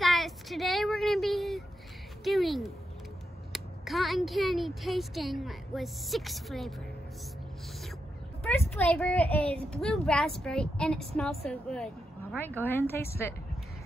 guys, today we're gonna be doing cotton candy tasting with six flavors. First flavor is blue raspberry and it smells so good. All right, go ahead and taste it.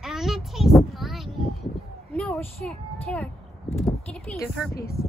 I wanna taste mine. No, we're sharing. Taylor, get a piece. Give her a piece.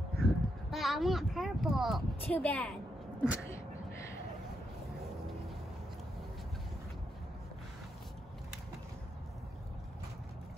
But I want purple. Too bad.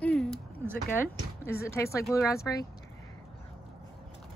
Mmm. Is it good? Does it taste like blue raspberry?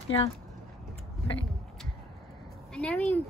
Yeah. Okay. I never even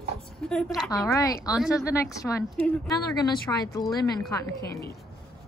All right, on to the next one. Now they're gonna try the lemon cotton candy.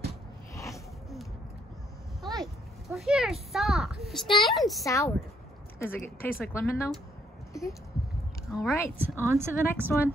Mm. Wait, well here is soft. It's not even sour. Does it taste like lemon though? Mhm. All right, on to the next one.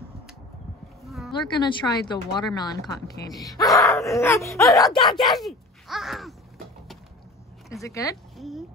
We're gonna try the watermelon cotton candy. Ah, Is it good? Mhm.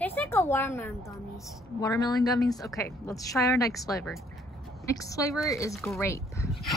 Tastes like a watermelon gummies. Watermelon gummies? Okay, let's try our next flavor. Next flavor is grape.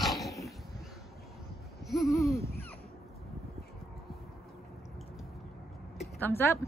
Thumbs up?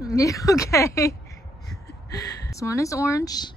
You okay? This one is orange.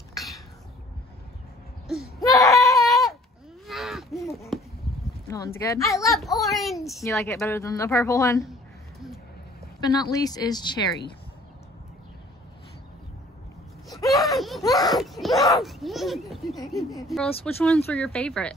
One's good. I love orange. You like it better than the purple one? But not least is cherry. Rose, which ones were your favorite?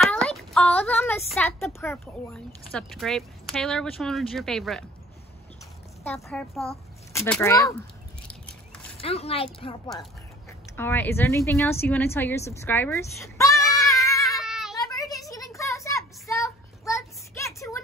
I like all of them except the purple one. Except grape. Taylor, which one was your favorite? The purple. The grape. I don't like purple. All right, is there anything else you want to tell your subscribers? Bye! My birthday's getting close up, so let's get to one.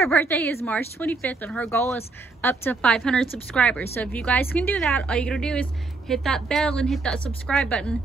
Her birthday is March 25th and her goal is up to 500 subscribers. So if you guys can do that, all you gotta do is hit that bell and hit that subscribe button.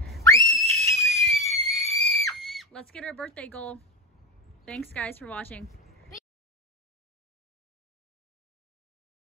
Let's get her birthday goal. Thanks guys for watching.